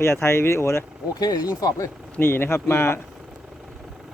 ประหยัดไทยวิดีโอเลยโอเค ยิงสอบเลย นี่นะครับมา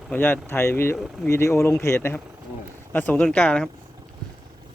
ขออนุญาตถ่ายวิดีโอวิดีโอลงเพจนะครับอืมมาส่งต้นกล้านะครับ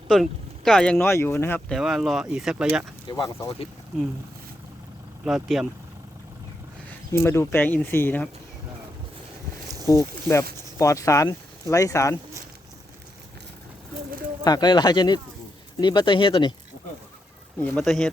ต้นกล้ายังน้อยอยู่นะครับ แต่ว่ารออีกสักระยะจะว่างเสาร์อาทิตย์อืมรอเตรียม นี่มาดูแปลงอินทรีย์นะครับอ่าปลูกแบบปลอดสารไร้สารผักหลายๆชนิด นี่บัตเตอร์เฮดตัวนี้ นี่บัตเตอร์เฮด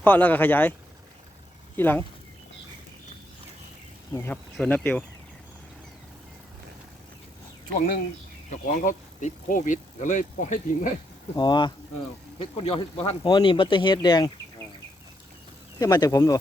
เพาะแล้วก็ขยาย ที่หลัง นี่ครับสวนน้าเปียว ช่วงหนึ่งเจ้าของเขาติดโควิดก็เลยปล่อยให้ทิ้งเลยอ๋อเออเฮ็ดคนเดียวเฮ็ดบ่ทันโอ้นี่บัตเตอร์เฮดแดงเออที่มาจากผมเหรอ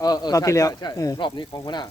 เออเออรอบที่แล้ว ใช่เออใช่รอบนี้ของหัวหน้า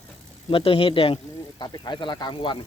บัตเตอร์เฮดแดงนี่ตัดไปขายสารากลางเมื่อวัน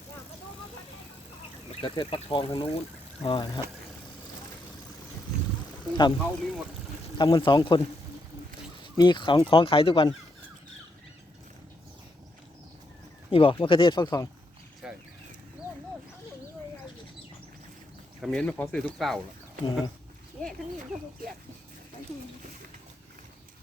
จะเทศปักทองทางนู้นอ๋อครับครับเขามีหมด ทำกันสองคน มีของของขายทุกวัน นี่บอกมะเขือเทศฟักทอง ใช่เขมิ้นมาขอซื้อทุกเจ้าหรอกอืมนี่ทั้งนี้เขาเปียกไอ้ที่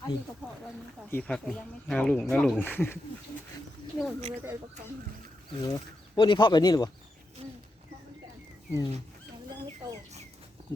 อันนี้กระเพาะวันนี้ก่อนที่พักแต่นี่ยังไม่นาลุงนาลุงนี่มันไม่ได้ประคองเออพวกนี้เพาะแบบนี้หรือเปล่าอืมเพราะมันจะอืมยังยังไม่โต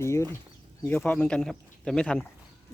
ดีอยู่ดินี่ก็เพาะเหมือนกันครับ แต่ไม่ทัน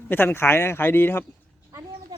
ไม่ทันขายนะ ขายดีนะครับ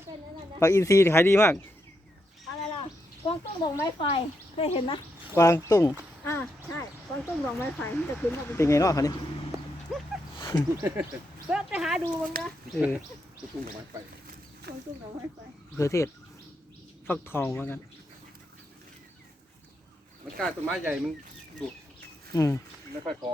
อันนี้มันจะเป็นอะไรนะปลาอินทรีย์ขายดีมาก อะไรล่ะกวางตุ้งดอกไม้ไฟเคยเห็นไหมกวางตุ้ง อ่าใช่กวางตุ้งดอกไม้ไฟมันจะขึ้นมาเป็นไงเนาะเขานี่เพื่อไปหาดูมันนะเออทุกตุ้งดอกไม้ไปกวางตุ้งดอกไม้ไฟมะเขือเทศ ฟักทองว่างั้น มันกล้าต้นไม้ใหญ่มันดูดอืม ไม่ค่อยพอ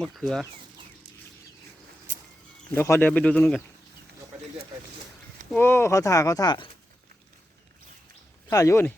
มะเขือ เดี๋ยวขอเดินไปดูตรงนู้นก่อน เราไปเรื่อยๆไปเรื่อย โอ้เขาท่าเขาท่าท่าอยู่นี่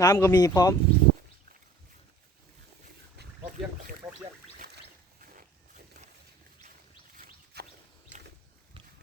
น้ำก็มีพร้อมๆพอเพียงพอเพียง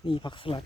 นี่ผักสลัด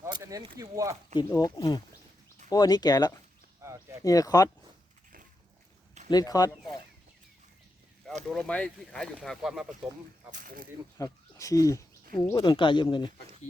เราจะเน้นขี้วัวกินโอ๊กอืมโอ้อันนี้แก่แล้ว อ่าแกะนี่คอสเลดคอสแล้วก็เอาโดโลไม้ที่ขายอยู่สหกรณ์มาผสมกับปรุงดิน ชี โอ้ต้นกล้าเยอะเหมือนกันนี่ผักชี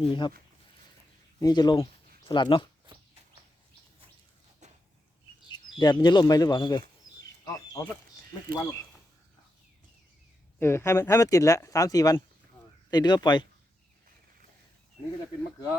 นี่ครับ นี่จะลงสลัดเนาะแดดมันจะล่มไปหรือเปล่าน้องเกลเอาเอาสักไม่กี่วันหรอกเออให้มันให้มันติดแล้วสามสี่วันติดก็ปล่อยอันนี้ก็จะเป็นมะเขือ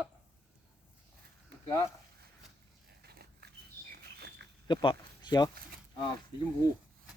มะเขือก็เปาะเขียวอ่าสีชมพู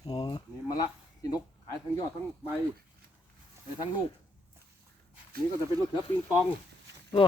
อ๋อนี่มะละที่นกขายทั้งยอดทั้งใบ ในทั้งลูก นี่ก็จะเป็นมะเขือปิงปองโอ้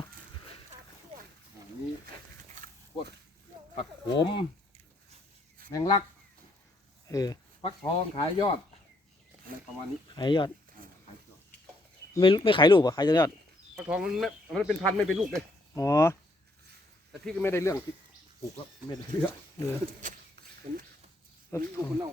อ่านี่พวกผักโขมแมงลักเออฟักทองขายยอดอะไรประมาณนี้ขายยอด อ่าขายยอดไม่ไม่ขายลูกเหรอะขายแต่ยอด ฟักทองมันไม่มันเป็นพันธุ์ไม่เป็นลูกเลย อ๋อ แต่พี่ก็ไม่ได้เรื่องที่ปลูกแล้วไม่ได้เรื่องเออ มันลูกมันเน่า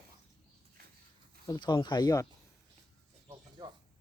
ฟักทองขายยอดทองพันยอด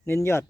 เน้นยอด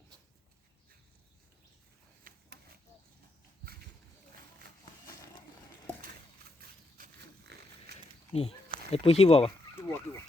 นี่ไอ้ปุ๋ยขี้วัวป่ะขี้วัวขี้วัว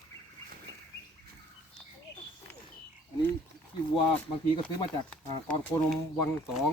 อันนี้ขี้วัวบางทีก็ซื้อมาจากอ่ากรโคนมวังสอง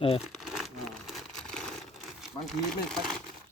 เอออ่าบางทีไม่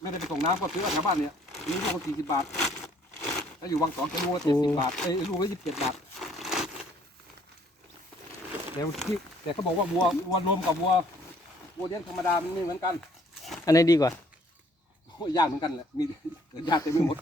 ไม่ได้ไปส่งน้ำก็ซื้อเอาแถวบ้านเนี่ยนี่ลูกละสี่สิบบาทถ้าอยู่วังสองจะลูกละเจ็ดสิบบาทเอ้ยลูกละยี่สิบเจ็ดบาท แต่ที่แต่เขาบอกว่าวัววัวรวมกับวัววัวเลี้ยงธรรมดามันไม่เหมือนกันอันไหนดีกว่า โอ้ยยากเหมือนกันแหละมียากแต่ไม่หมด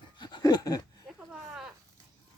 แล้วเขาว่า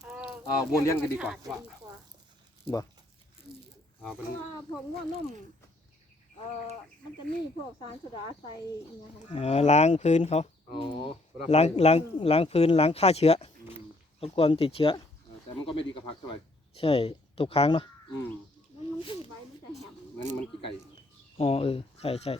เอ่ออ่าวัวเลี้ยงก็ดีกว่า จะดีกว่าอ่าเป็นเพราะว่าผมว่านุ่มเอ่อมันจะมีพวกสารสุดาใส่อีกอย่างอ๋อล้างพื้นเขาอ๋อเวลล้างไปล้างล้างพื้นล้างฆ่าเชื้ออืมเขากลัวมันติดเชื้อ เออแต่มันก็ไม่ดีกับผักเท่าไหร่ใช่ตกค้างเนาะอืม มันมันที่ใบมันจะแหมงั้นมันขี้ไก่อ๋อเออใช่ใช่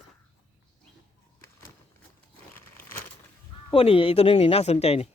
โอ้นี่ไอ้ตัวนึงนี่น่าสนใจนี่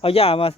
เอาหญ้ามา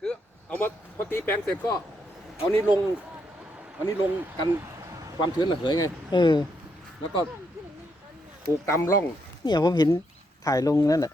คือเอามาพอตีแปลงเสร็จก็ เอานี่ลงเอานี่ลงกันความชื้นระเหยไง เออ แล้วก็ปลูกตามร่อง เนี่ยผมเห็นถ่ายลงนั่นแหละ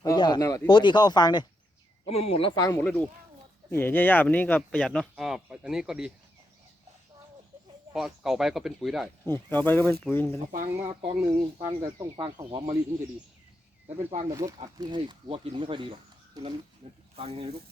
เอาหญ้าเออนั่นแหละที่ปกติเขาเอาฟางเลยก็มันหมดแล้วฟางหมดแล้วดูนี่หญ้าๆแบบนี้ก็ประหยัดเนาะอ่าอันนี้ก็ดีฟพ อเก่าไปก็เป็นปุ๋ยได้นี่ต่อไปก็เป็นปุ๋ยเป็นเอาฟางมากองหนึ่งฟางแต่ต้องฟางข้าวหอมมะลิถึงจะดีแต่เป็นฟางแบบรสอัดที่ให้วัวกินไม่ค่อยดีหรอกฉะนั้นฟางยังไงไม่รู้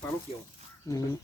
ฟางลูกเกี่ยวอืม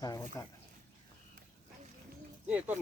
ขายเขาตัดนี่ต้น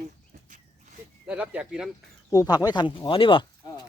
ที่ได้รับแจกปีนั้นปลูกผักไม่ทันอ๋อนี่ป่ะเออ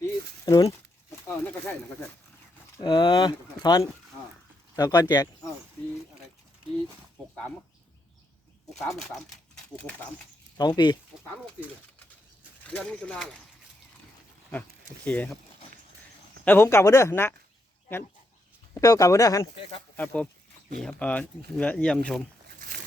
ปีขนุนเออนั่นก็ใช่นั่นก็ใช่เออทอนอ่า แล้วก้อนแจก เออ ปีอะไรปีหกสามหกสามหกสามปลูกหกสามสองปีหกสามหกสี่เลยเดือนมิถุนาโอเคครับแล้วผมกลับมาเด้อนะงั้นเปรี้ยวกลับมาเด้อฮันโอเคครับครับผมนี่ครับมาแวะเยี่ยมชม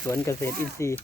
สวนเกษตรอินทรีย์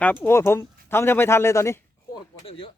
ครับโอ้ยผมทำจะไม่ทันเลยตอนนี้โอ้ยออเดอร์เยอะ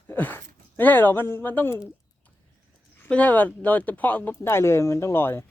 ไม่ใช่หรอกมันมันต้องไม่ใช่ว่าเราจะเพาะปุ๊บได้เลยมันต้องรอเนี่ย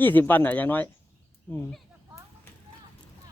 ยี่สิบวันอะอย่างน้อย อืม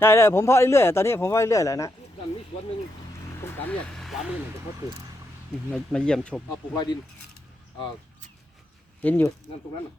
ได้ได้ผมเพาะเรื่อยๆอะตอนนี้ผมเพาะเรื่อยๆแหละนะนั่นมีสวนหนึ่งตรงสามแยกขวามือหนึ่งจะเขาปลูกอืมมามาเยี่ยมชมเอาปลูกลายดินเออเห็นอยู่นั่นตรงนั้นน่ะ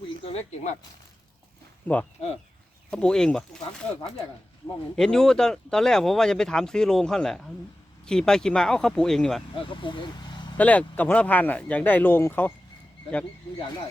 ผู้หญิงตัวเล็กเก่งมาก บ่เออ เขาปลูกเองบ่ตรงสามเออสามแยกอะมองเห็นอยู่ตอนตอนแรกผมว่าจะไปถามซื้อโรงเขาแหละขี่ไปขี่มาเอ้าเขาปลูกเองนี่หว่าเออเขาปลูกเองตอนแรกกับพลพันธ์อะอยากได้โรงเขา แต่อยาก ทุกอย่างได้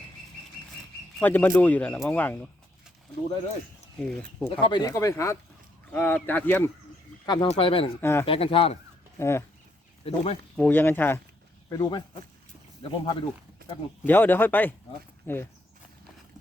ว่าจะมาดูอยู่แหละว่างๆดูมา ดูได้เลยเออปลูกแล้วผัเข้ากไปนี้ก็ไปหาอ่าจ่าเทียนข้ามทางไฟไปหนึ่งอ่าแปลงกัญชาน่ะเออไปดูไหมปลูกยางกัญชา ไปดูไหมเดี๋ยวผมพาไปดูแป๊บนึง เดี๋ยวเดี๋ยวค่อยไป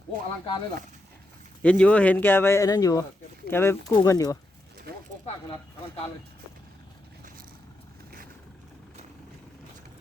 โอ้อลังการเลยล่ะเห็นอยู่เห็นแกไปไอ้นั้นอยู่เออแกไปกู้เงินอยู่ เดี๋ยวว่าโครงสร้างขนาดอลังการเลย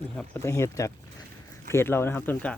นี่ครับก็ต้องเหตุจากเพจเรานะครับ ต้นกะ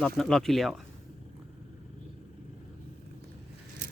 รอบรอบที่แล้ว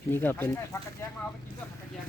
นี่ก็เป็นใครได้ผักกระแยงมาเอาไปกินด้วยผักกระแยง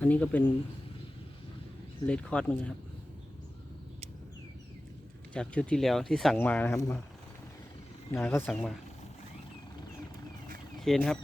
อันนี้ก็เป็นเลดคอร์ดนึงนะครับ จากชุดที่แล้วที่สั่งมานะครับมานายเขาสั่งมาโอเคนะครับ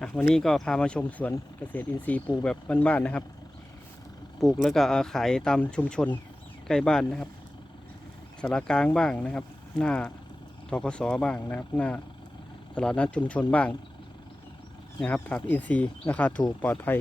อะวันนี้ก็พามาชมสวนเกษตรอินทรีย์ปลูกแบบบ้านๆนะครับ ปลูกแล้วก็เอาขายตามชุมชนใกล้บ้านนะครับสารกลางบ้างนะครับ หน้าทกสบ้างนะครับ หน้าตลาดนัดชุมชนบ้าง นะครับผักอินทรีย์ราคาถูกปลอดภัย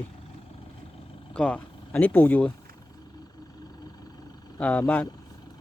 ก็อันนี้ปลูกอยู่อ่าบ้าน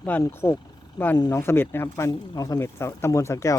บ้านโคกบ้านหนองเสม็ดนะครับบ้านหนองเสม็ดตำบลสระแก้ว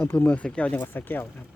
อำเภอเมืองสระแก้วจังหวัดสระแก้วนะครับ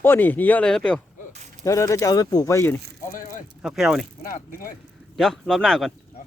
โอ้นี่นี่เยอะเลยนะเปียวเดี๋ยวเดี๋ยวเดี๋ยวจะเอาไปปลูกไว้อยู่นี่เอาเลยเอาเลยผักแพรวนี่หัวหน้าดึงไว้เดี๋ยวรอบหน้าก่อนครับ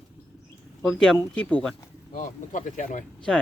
ผมเตรียมที่ปลูกก่อนอ๋อมันชอบจะแฉะหน่อยใช่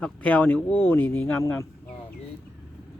ผักแพรวนี่โอ้นี่นี่งามงามอ่ามี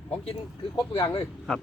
ของกินคือครบทุกอย่างเลยครับ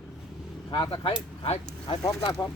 ขาตะไคร้ขายขายพร้อมได้พร้อม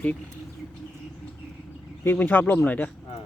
พริกพริกมันชอบร่มหน่อยเด้ออ่า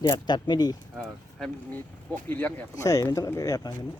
แดดจัดไม่ดี เออให้มันมีพวกที่เลี้ยงแอบเข้ามา ใช่ มันต้องแอบหน่อยนะ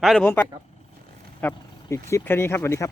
ไปเดี๋ยวผมไปครับ ครับปิดคลิปแค่นี้ครับสวัสดีครับ